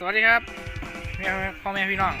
สวัสดีครับพ่อแม่พี่น้อง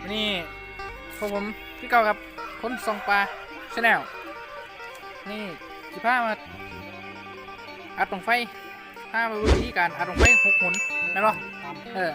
วันนี้พวกผมพี่เก่าครับคนส่องปลาชาแนลนี่สิพามาอัดตรงไฟพามาวิธีการอัดตรงไฟหกหุนแม่นบ่เออ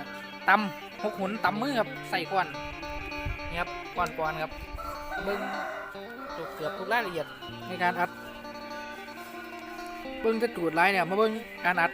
ตำหกหุนตำมือครับใส่ก้อนนี่ครับก้อนปอนครับเบิ้งจุดเกือบทุกรายละเอียดในการอัดเบิ้งจะจูดลายเนี่ยมาเบิ้งการอัด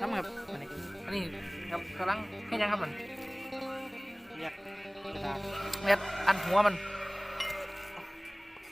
น้ำครับอันนี้ นนี้ครับกำลังให้ยังครับมันเรียกกระดาษเม็ดอันหัวมัน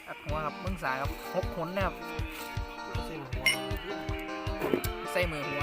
อัดหัวครับมึงสาครับหกหุนนะครับเส้นหัวใส่มือหัว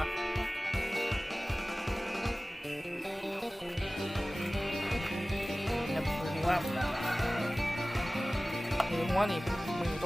เนี่ยมือหัวมือหัวนี่มือโต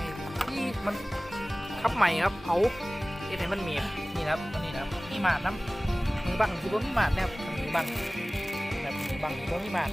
นี่ที่มันขับใหม่ครับเผาเอ็ดให้มันเมียนี่นะครับอันนี่นะครับมีหมาดน้ำ มือบังคือบ่มีมาดนะครับมือบังแบบมือบังคือบ่มีมาด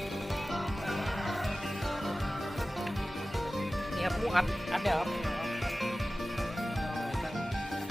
นี่ครับมูอัดอัดเดียวครับ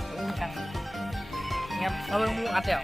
มูกันนี่ครับเราเป็นมูอัดเดียว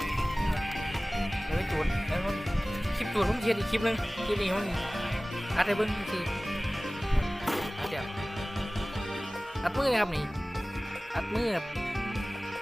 เดี๋ยวไปจูดแล้วคลิปจูดผมเทียดอีกคลิปนึงคลิปนี้มันอัดให้เบิ้งทีอัดเดียวอัดมือเลยครับนี่อัดมือแบบ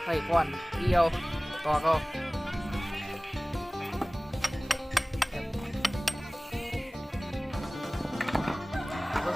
ใส่ก้อนเดียวต่อเบิ้ง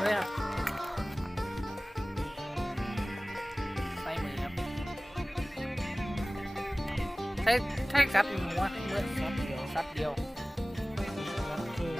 เลยครับใส่มือครับใช้ใช้กัดหัวเมื่อซัดเดียวซัดเดียวนั่นคือ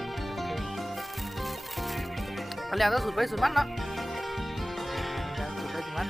เอาแล้วก็สุดไปสุดมันเนาะแล้วสุดไปสุดมัน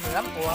เหนือมตัว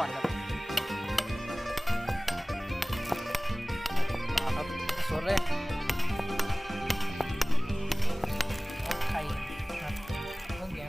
ขวัญครับมาครับสวนเลยเอาไข่ครับเพิ่งแกะ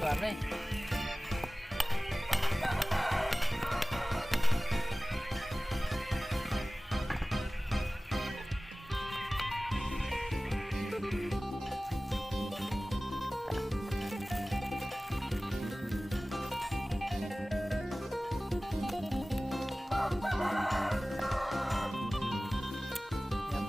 สวนเลย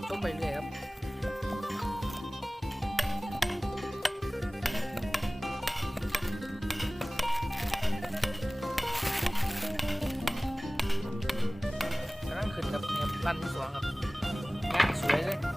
ต้มไปเรื่อยครับกำลังขึ้นกับเนี่ยรันที่สองครับงานสวยเลยครับ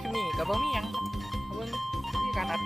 คลิปนี้กับบ่มีหยังเอาเบิ่งวิธีการอัด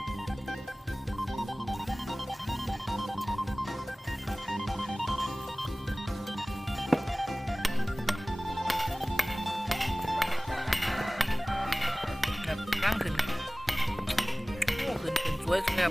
อ้ขึ้นขึ้นสวสุดแล้ว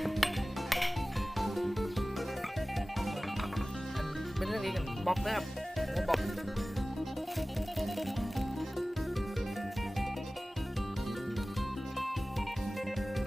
เป็นเรื่องนี้กันบล็อกนะครับหัวบล็อก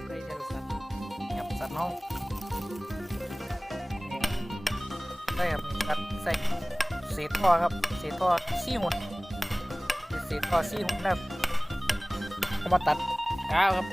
ใครจะรู้สัตว์กับสัตว์น้องได้ครับตัดใส่เศษท่อครับเศษท่อซี่หุ่นเศษท่อซี่หุ่นนะครับเอามาตัดก้าวครับ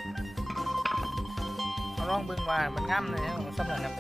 ลองเบิ่งว่ามันงามเลยนะสำหรับ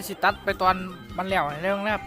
เดี๋ยวสิตัดไปตอนมันแล้วในเรื่องนะครับ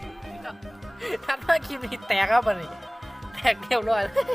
ตัดมาคลิปนี้แตกครับอันนี้แตกเรียบร้อยเลย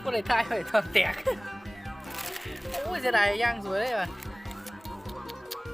ผู้ใดทายไปตอนแตกโอ้ยเสียดายย่างสวยเลยว่ะ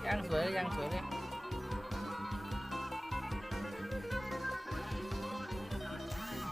ย่างสวยเลยย่างสวยเลย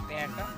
แตกครับ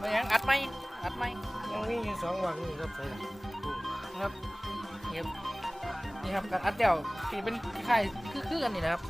มายังอัดไหมอัดไหมยังมีอยู่สองวังนี่ครับใส่ละครับนี่ ครับนี่ครับการอัดเดี่ยวที่เป็นคล้ายๆคือคือกันนี่นะครับ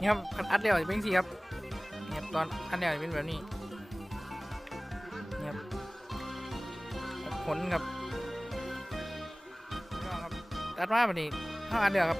นี่ครับการอัดเดี่ยวจะเป็นสีครับนี่ครับตอนอัดเดี่ยวจะเป็นแบบนี้นี่ครับผลครับอัดมาแบบนี้ถ้าอัดเดี่ยวครับ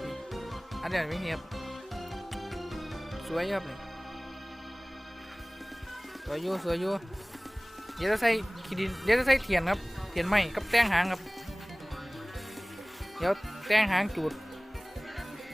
อัดเดี่ยวจะเป็นสีครับสวยครับ วยอยู่สวยอยู่เดี๋ยวจะใส่ขีดินเดี๋ยวจะใส่เทียนครับ เทียนไหมกับแต้งหางครับ เดี๋ยวแต้งหางจูด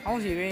เอาสิไป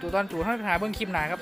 จูดตอนจูดให้ไปหาเบื้องคลิปหนาครับ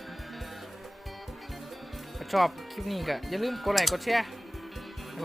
ถ้าชอบคลิปนี้ก็อย่าลืมกดไลค์กดแชร์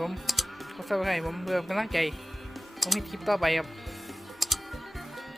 ผมกดซับสไครต์ผมเพื่อเป็นกำลังใจผมมีคลิปต่อไปครับ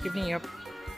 คลิปนี้ครับ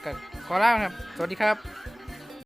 ก็ขอลาครับ สวัสดีครับ